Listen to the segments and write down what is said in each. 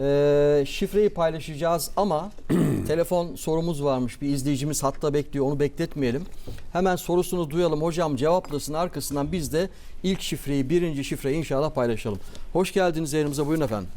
Ee, şifreyi paylaşacağız ama telefon sorumuz varmış. Bir izleyicimiz hatta bekliyor. Onu bekletmeyelim. Hemen sorusunu duyalım. Hocam cevaplasın. Arkasından biz de ilk şifreyi, birinci şifreyi inşallah paylaşalım. Hoş geldiniz yayınımıza. Buyurun efendim.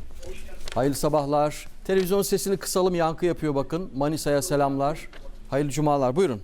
Hayırlı sabahlar. Televizyon sesini kısalım. Yankı yapıyor bakın. Manisa'ya selamlar. Hayırlı cumalar. Buyurun.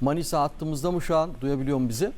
Manisa hattımızda mı şu an? Duyabiliyor mu bizi?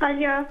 Alo.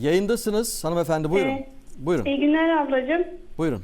Yayındasınız hanımefendi. Buyurun. Evet. Buyurun. İyi günler ablacığım. Buyurun.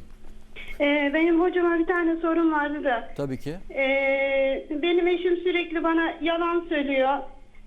Ee, benim hocama bir tane sorum vardı da. Tabii ki. Ee, benim eşim sürekli bana yalan söylüyor.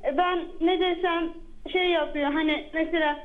Ee, Ben ne desem şey yapıyor hani mesela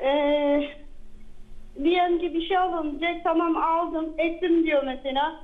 ee, diyelim ki bir şey alınacak tamam aldım ettim diyor mesela.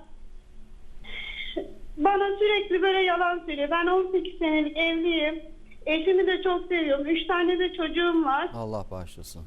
Bana sürekli böyle yalan söylüyor. Ben 18 senelik evliyim. Eşimi de çok seviyorum. 3 tane de çocuğum var. Allah bağışlasın.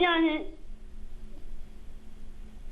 Yani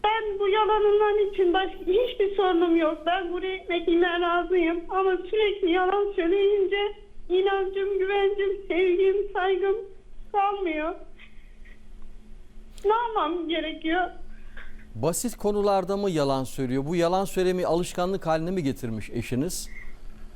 ben bu yalanından için başka hiçbir sorunum yok. Ben buraya ekmekliğine razıyım. Ama sürekli yalan söyleyince inancım, güvencim, sevgim, saygım kalmıyor. Ne yapmam gerekiyor? Basit konularda mı yalan söylüyor? Bu yalan söylemi alışkanlık haline mi getirmiş eşiniz?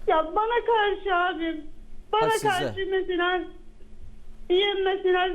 Ya bana karşı abi, bana Ha, size. karşı mesela diyelim mesela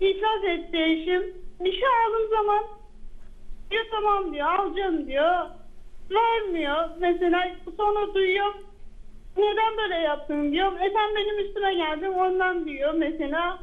iflas etti eşim. Bir şey aldığım zaman diyor tamam diyor alacağım diyor. Vermiyor. Mesela sonra duyuyor. Neden böyle yaptın diyor. E sen benim üstüme geldin ondan diyor mesela.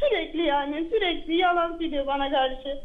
Sürekli yani sürekli yalan söylüyor bana karşı.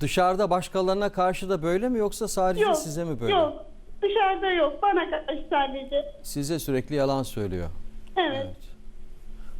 Dışarıda başkalarına karşı da böyle mi yoksa sadece Yok. size mi böyle? Yok. Dışarıda yok. Bana karşı sadece. Size sürekli yalan söylüyor. Evet.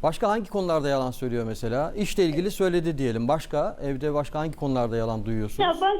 Başka hangi konularda yalan söylüyor mesela? İşle ilgili söyledi diyelim. Başka evde başka hangi konularda yalan duyuyorsunuz? Ya baş,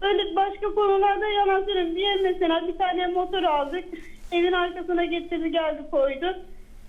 öyle başka konularda yalan söyleyeyim. Diye mesela bir tane motor aldık. Evin arkasına getirdi geldi koydu.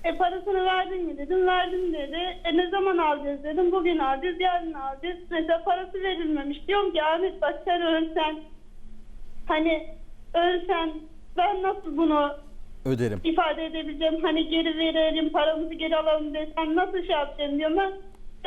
E parasını verdin mi dedim. Verdim dedi. E ne zaman alacağız dedim. Bugün alacağız yarın alacağız. Mesela parası verilmemiş. Diyorum ki Ahmet bak sen ölsen. Hani ölsen ben nasıl bunu Öderim. ifade edebileceğim. Hani geri verelim paramızı geri alalım desem nasıl şey yapacağım diyorum ben.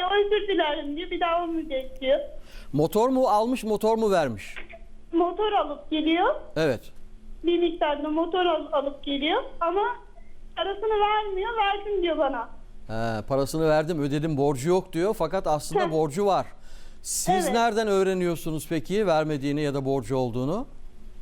E, özür dilerim diyor. Bir daha olmayacak diyor. Motor mu almış motor mu vermiş? Motor alıp geliyor. Evet. bir miktarda motor al- alıp geliyor ama parasını vermiyor versin diyor bana. He, parasını verdim ödedim borcu yok diyor fakat aslında borcu var. Siz Evet. nereden öğreniyorsunuz peki vermediğini ya da borcu olduğunu?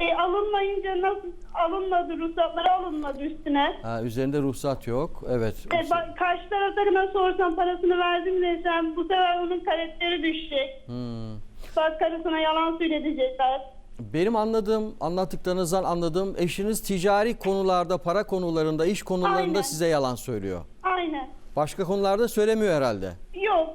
E, alınmayınca nasıl alınmadı ruhsatları alınmadı üstüne. Ha, üzerinde ruhsat yok. Evet. E, ba- karşı taraflarına sorsam parasını verdim desem bu sefer onun karakteri düşecek. Hmm. Bak karısına yalan söyletecekler. Benim anladığım, anlattıklarınızdan anladığım eşiniz ticari konularda, para konularında, iş konularında Aynen. size yalan söylüyor. Aynen. Başka konularda söylemiyor herhalde. Yok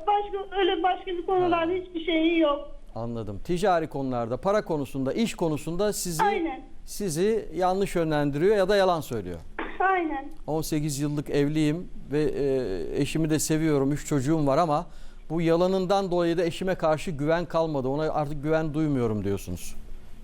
başka öyle başka bir konularda hiçbir şeyi yok. Anladım. Ticari konularda, para konusunda, iş konusunda sizi Aynen. sizi yanlış yönlendiriyor ya da yalan söylüyor. Aynen. 18 yıllık evliyim ve e, eşimi de seviyorum. 3 çocuğum var ama bu yalanından dolayı da eşime karşı güven kalmadı. Ona artık güven duymuyorum diyorsunuz.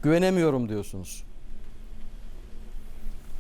Güvenemiyorum diyorsunuz.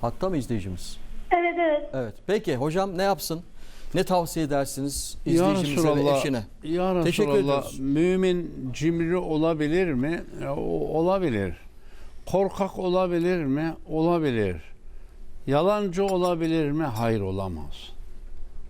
Hatta mı izleyicimiz? Evet evet. Evet. Peki hocam ne yapsın? Ne tavsiye edersiniz izleyicimize ve eşine? Ya Teşekkür Resulallah, ediyoruz. mümin cimri olabilir mi? E, o- olabilir. Korkak olabilir mi? Olabilir. Yalancı olabilir mi? Hayır olamaz.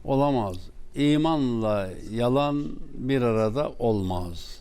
Olamaz. İmanla yalan bir arada olmaz.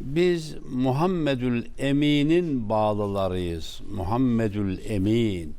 Biz Muhammedül Emin'in bağlılarıyız. Muhammedül Emin.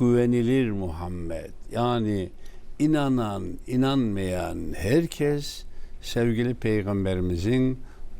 Güvenilir Muhammed. Yani inanan, inanmayan herkes sevgili peygamberimizin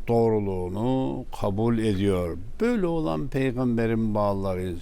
doğruluğunu kabul ediyor. Böyle olan peygamberin bağlılarıyız.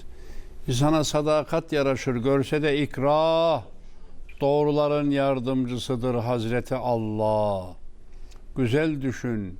Sana sadakat yaraşır görse de ikrah. Doğruların yardımcısıdır Hazreti Allah. Güzel düşün,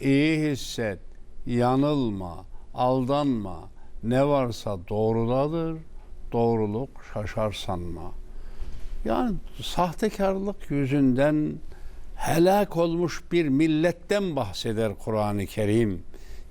iyi hisset, yanılma, aldanma. Ne varsa doğrudadır, doğruluk şaşar sanma. Yani sahtekarlık yüzünden helak olmuş bir milletten bahseder Kur'an-ı Kerim.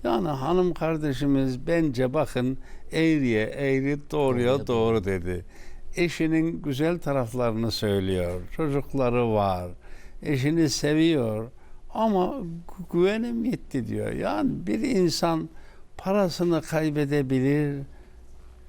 Yani hanım kardeşimiz bence bakın eğriye eğri doğruya doğru dedi. Eşinin güzel taraflarını söylüyor. Çocukları var. eşini seviyor ama gü- güvenim gitti diyor. Yani bir insan parasını kaybedebilir,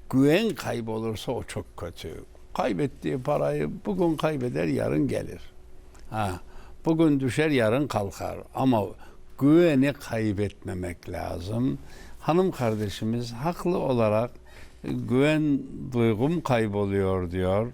güven kaybolursa o çok kötü. Kaybettiği parayı bugün kaybeder, yarın gelir. Ha, bugün düşer, yarın kalkar. Ama güveni kaybetmemek lazım. Hanım kardeşimiz haklı olarak e, güven duygum kayboluyor diyor.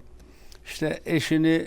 İşte eşini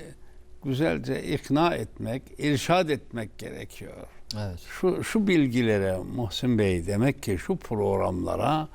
güzelce ikna etmek, irşad etmek gerekiyor Evet. şu, şu bilgilere Muhsin Bey demek ki şu programlara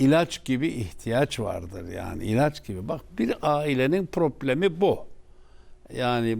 ilaç gibi ihtiyaç vardır yani ilaç gibi. Bak bir ailenin problemi bu. Yani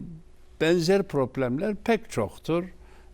benzer problemler pek çoktur.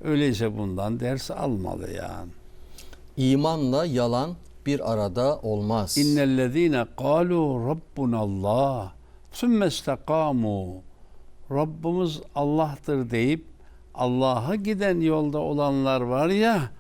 Öyleyse bundan ders almalı yani. İmanla yalan bir arada olmaz. İnnellezîne kâlû rabbunallah sümme istekâmû Rabbimiz Allah'tır deyip Allah'a giden yolda olanlar var ya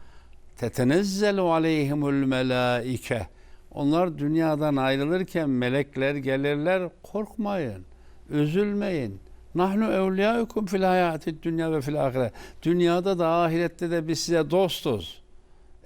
tetenezzelu aleyhimul melaike onlar dünyadan ayrılırken melekler gelirler korkmayın üzülmeyin nahnu evliyaukum fil hayati dünya ve fil ahiret dünyada da ahirette de biz size dostuz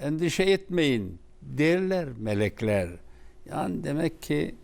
endişe etmeyin derler melekler. Yani demek ki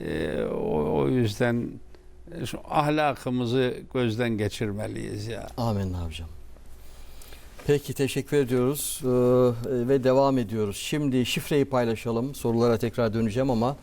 e, o, o yüzden şu ahlakımızı gözden geçirmeliyiz ya. Amin hocam. Peki teşekkür ediyoruz Ee, ve devam ediyoruz. Şimdi şifreyi paylaşalım. Sorulara tekrar döneceğim ama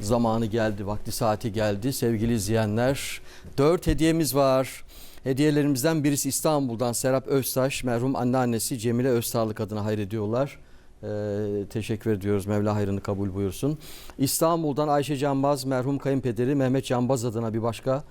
zamanı geldi, vakti saati geldi. Sevgili izleyenler, dört hediyemiz var. Hediyelerimizden birisi İstanbul'dan Serap Öztaş, merhum anneannesi Cemile Özsağlık adına hayrediyorlar. Ee, teşekkür ediyoruz. Mevla hayrını kabul buyursun. İstanbul'dan Ayşe Canbaz, merhum kayınpederi Mehmet Canbaz adına bir başka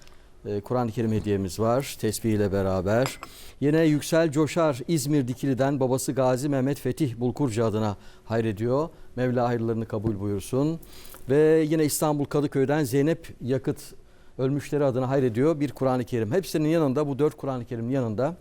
Kur'an-ı Kerim hediyemiz var. Tesbih ile beraber. Yine Yüksel Coşar İzmir Dikili'den babası Gazi Mehmet Fetih Bulkurcu adına hayrediyor. Mevla hayırlarını kabul buyursun. Ve yine İstanbul Kadıköy'den Zeynep Yakıt ölmüşleri adına hayrediyor bir Kur'an-ı Kerim. Hepsinin yanında bu dört Kur'an-ı Kerim'in yanında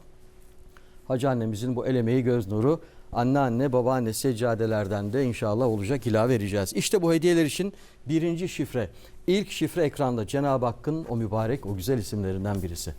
Hacı annemizin bu el emeği göz nuru anneanne babaanne seccadelerden de inşallah olacak ilave vereceğiz. İşte bu hediyeler için birinci şifre. İlk şifre ekranda Cenab-ı Hakk'ın o mübarek o güzel isimlerinden birisi.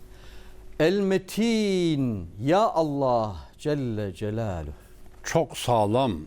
El Metin ya Allah Celle Celaluhu. Çok sağlam.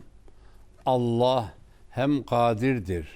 Allah hem kadirdir,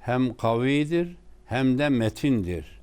hem kavidir, hem de metindir.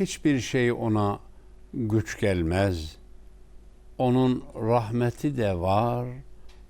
Hiçbir şey ona güç gelmez. Onun rahmeti de var,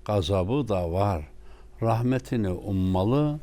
gazabı da var. Rahmetini ummalı,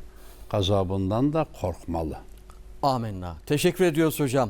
gazabından da korkmalı. Amenna. Teşekkür ediyoruz hocam.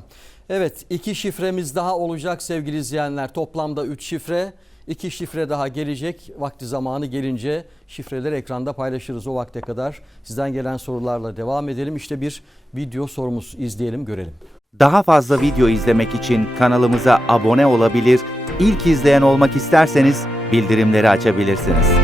Evet iki şifremiz daha olacak sevgili izleyenler. Toplamda 3 şifre. iki şifre daha gelecek. Vakti zamanı gelince şifreleri ekranda paylaşırız o vakte kadar. Sizden gelen sorularla devam edelim. İşte bir video sorumuz izleyelim görelim. Daha fazla video izlemek için kanalımıza abone olabilir, ilk izleyen olmak isterseniz bildirimleri açabilirsiniz.